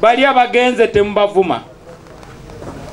bali abagenze temubavuma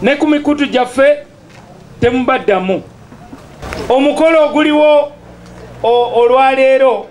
ne ku mikutu gyaffe temubaddamu omukolo oguliwo olwaleero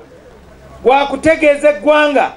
gwakutegeeza eggwanga.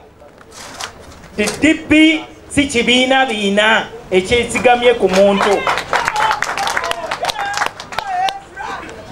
Ti dp si kibiina biina ekyesigamye ku muntu.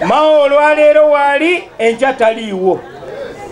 Mawo olwaleero waali enkya taliiwo.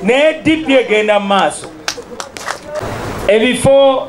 Naye dp egenda mu maaso. Ebifo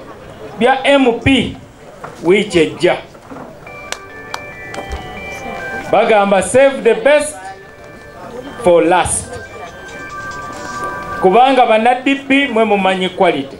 bya mp wiiki ejja. Bagamba save the best for last. Kubanga bannadp mwe mumanyi quality